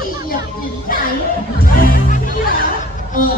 ใจพี่อยากกินใจนี่เหรอเออ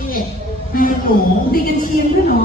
นี่แม่หมูตีกันเชียงด้วยเหรอ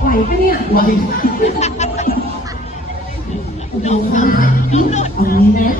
ไหวปะเนี่ยไว้ดูค่ะเอานี้นะ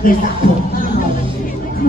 เคยสระผมเปล่า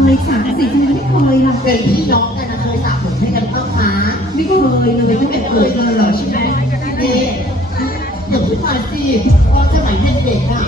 เคยสามสิบไม่เคยล่ะเป็นพี่น้องกันนะเคยสระผมให้กันเปล่าคะไม่เคยเลยไม่ตั้งเคแต่ยเกิดเลเลยยเหรอใช่ไหมนี่เดี๋ยวขึ้นมาสิเพราะสมัยเด็กๆอะ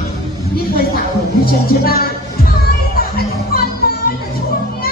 พี่เคยสระผมให้ฉันใช่ปะใช่สระกันทุกวันเลยแต่ช่วงเนี้ย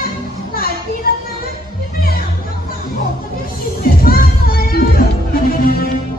หลายปีแล้วนะที่ไม่ได้อาบน้ำสระผมมันไม่กินเหม็นมากเลยอะ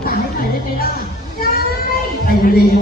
สระให้หน่อยได้ไหมล่ะได้ไปเร็ว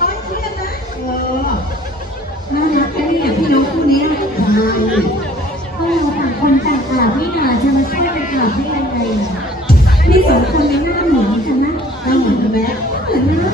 ร้อยเทียนนะเออน่ารักนะเนี่ยพี่น้องคู่เนี้ยใช่พวกเราต่างคนต่างกลับนี่นาจะมาช่วยกันกลับได้ยังไงอะนี่สองคนในหน้าเหมือนกันนะหน้าเหมือนกันไหมเหมือนนะ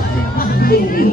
จริง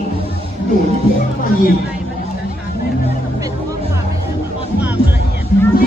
ดิหนูเด็กมายิง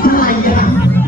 อะไรอะโ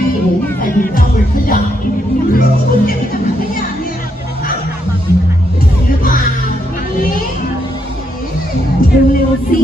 อ้โหใส่ถุงเท้าเลยขยะคุณเก็บไปทำถังขยะเนี่หรือเปล่าเร็วๆสิ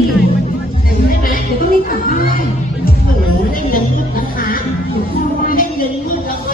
เห็นไหมเดี๋ยวต้องรีบกลับบ้านหนูเล่นยันมืดนะคะหนูเข้าว่าเล่นยันมืดแล้วค่อยก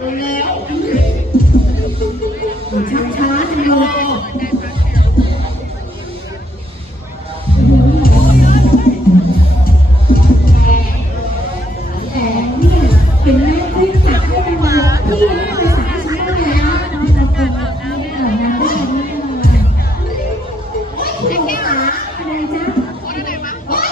เร็ว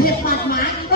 เห็บหมัดหมาอี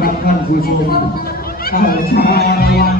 ครับท่านผู้ชมข้าวชาวัน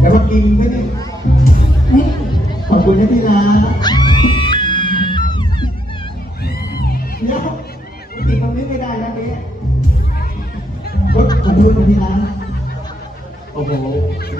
แล้วก็กินไม่ได้ขอบคุณนะพี่นาเดี๋ยวติดตรงนี้ไม่ได้นะเบ๊รถขอบคุณนะพี่นาโอ้โห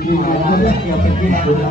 พี่นาเขาเรียกเกี่ยวเป็นพี่นาดูนะ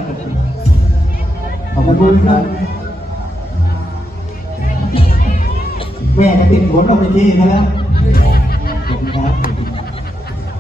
ขอบคุณครับ แม่ก็ติดหัวเราไปที่เขาแล้วขอบคุณครับ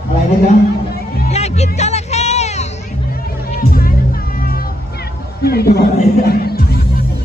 อะไรนะจ๊ะอยากกินจระเข้ตัวอะไรนะ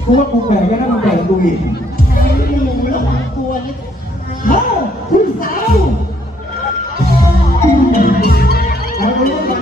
กูว่ากูแปลกก็น่ามาแปลกกูอีกหนูระวังตัวนิดเฮ้าคุณสาวเอาไปเลย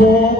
ค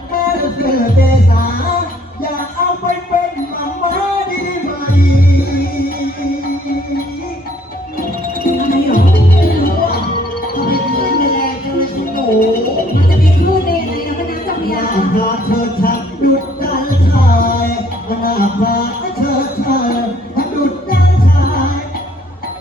หน้าพาเธอชายทักดุดดันชาย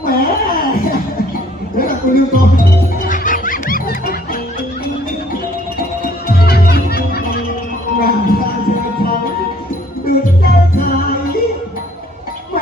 แหมเดี๋ยวกูลืมก่อนหน้าพาเธอชักดุดดันชายแหม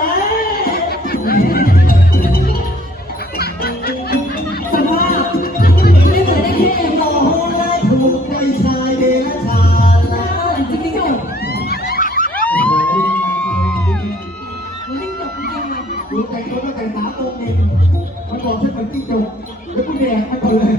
เลย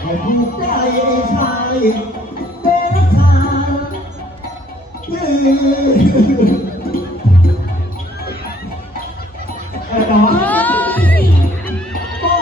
ให้ถูกใจชายเดรัจฉานเออโอ้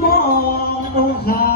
หมอตรงขาผ้า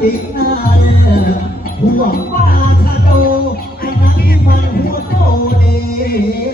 ติดหน้าห่วงว่าชาโตไอ้นั้นที่มันหัวโตดีมา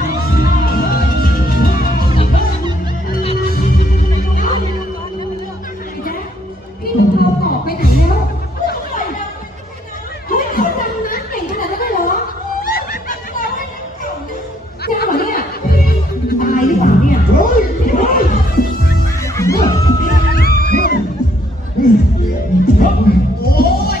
โอ้ย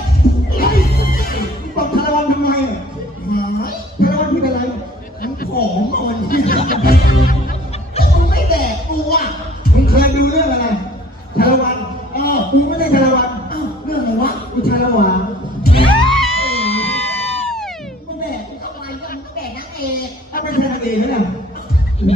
บอกคาราวันทำไมอะหายคาราวันพูดอะไรมันผอมอะวันนี้แต่มึงไม่แดกกูอะมึงเคยดูเรื่องอะไรชาละวันเออกูไม่ได้ชาละวันอ้าวเรื่องอะไรวะกูชาละวานมึงแดกกูทำไมวะมึงแดกนางเอกถ้าเป็นนางเอกนะเนี่ย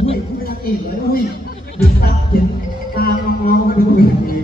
อุ้ยกูเป็นนางเอกเลยอุ้ยดูตาเห็นตามองมาดูเป็นนางเอก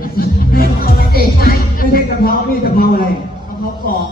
เอานางเอกไง ไม่ใช่กะเพรานี่กะเพราอะไรเอาเขากรอก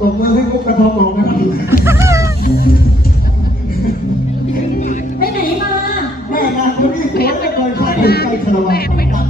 ตบมือให้กุ๊กกระเพรามองนะครับไปไหนมาแม่นางคนนี้สวยเหลือเกินชอบถึงใจคารวัน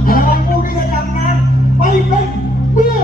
คารวะกูนี่จะดำน้ำไปเป็นเมื่อ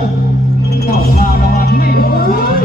เจ้าคารวันไม่เอ้ย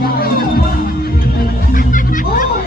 อย่าไปทำมันโอ้ย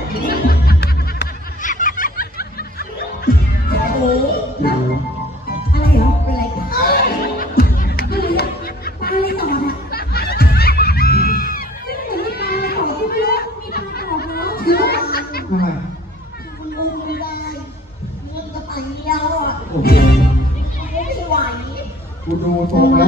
โอ้โห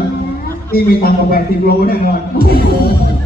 ทรงแล้วนี่มีตังค์กับแปดสิบโลแน่นอนโอ้โห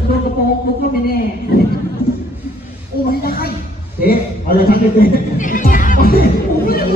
โดนกระโปรงมุกก็ไม่แน่ โอ้ไม่ได้เจ๊เอาเลยทักเจ๊โอ้โห